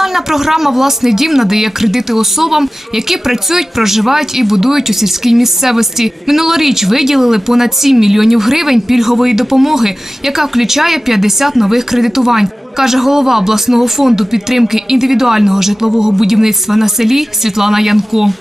Регіональна програма Власний дім надає кредити особам, які працюють, проживають і будують у сільській місцевості. Минулоріч виділили понад 7 мільйонів гривень пільгової допомоги, яка включає 50 нових кредитувань. Каже голова обласного фонду підтримки індивідуального житлового будівництва на селі Світлана Янко.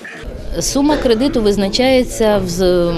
Сума кредиту визначається з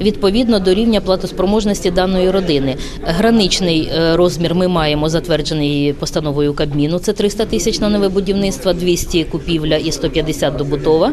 відповідно до рівня платоспроможності даної родини. Граничний е, розмір ми маємо затверджений постановою Кабміну. Це 300 тисяч на нове будівництво, 200 купівля і 150 добутова.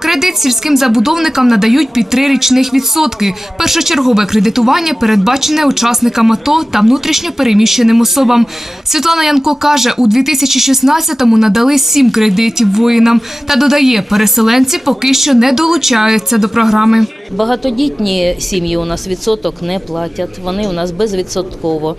Кредит сільським забудовникам надають під три річних відсотки. Першочергове кредитування передбачене учасникам АТО та внутрішньо переміщеним особам. Світлана Янко каже, у 2016-му надали сім кредитів воїнам та додає, переселенці поки що не долучаються до програми. Багатодітні сім'ї у нас відсоток не платять. Вони у нас безвідсотково.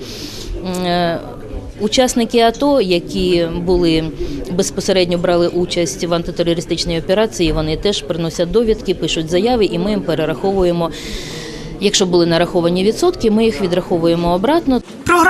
Учасники АТО, які були безпосередньо брали участь в антитерористичній операції, вони теж приносять довідки, пишуть заяви, і ми їм перераховуємо. Якщо були нараховані відсотки, ми їх відраховуємо обратно.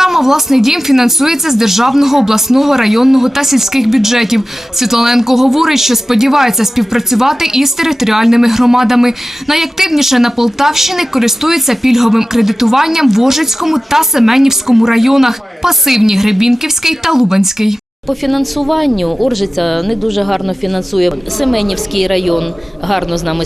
Програма Власний дім фінансується з державного, обласного, районного та сільських бюджетів. Світланенко говорить, що сподівається співпрацювати із територіальними громадами. Найактивніше на Полтавщині користуються пільговим кредитуванням в Ожицькому та Семенівському районах, пасивні Гребінківський та Лубанський. По фінансуванню Оржиця не дуже гарно фінансує. Семенівський район гарно з нами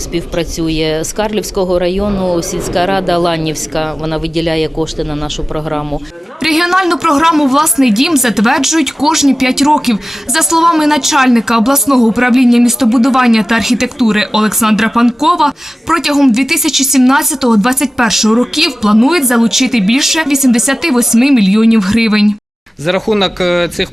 співпрацює. З Карлівського району сільська рада Ланнівська вона виділяє кошти на нашу програму. Регіональну програму Власний дім затверджують кожні п'ять років. За словами начальника обласного управління містобудування та архітектури Олександра Панкова, протягом 2017-2021 років планують залучити більше 88 мільйонів гривень. За рахунок е, цих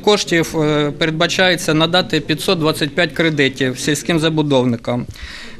коштів е, передбачається надати 525 кредитів сільським забудовникам,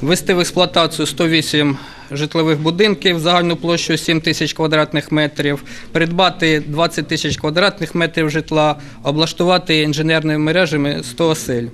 ввести в експлуатацію 108 житлових будинків загальну площу 7 тисяч квадратних метрів, придбати 20 тисяч квадратних метрів житла, облаштувати інженерними мережами 100 осель.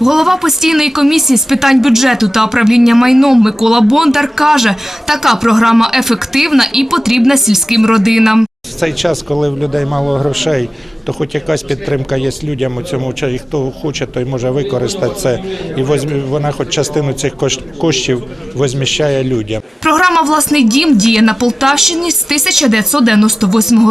Голова постійної комісії з питань бюджету та управління майном Микола Бондар каже, така програма ефективна і потрібна сільським родинам. В цей час, коли в людей мало грошей, то хоч якась підтримка є людям у цьому часі. Хто хоче, той може використати це. І вона хоч частину цих кош- коштів возміщає людям. Програма Власний дім діє на Полтавщині з 1998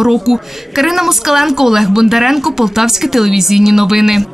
року. Карина Москаленко, Олег Бондаренко, Полтавські телевізійні новини.